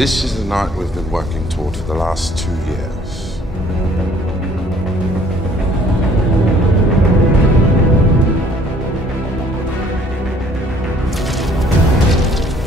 This is the night we've been working toward for the last two years.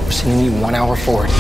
We're sending you one hour forward.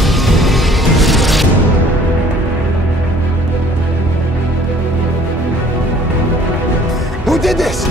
Who did this?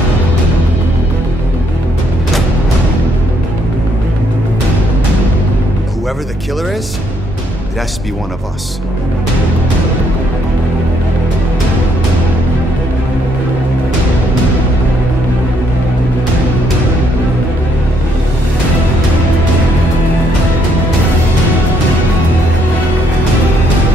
Whoever the killer is, it has to be one of us.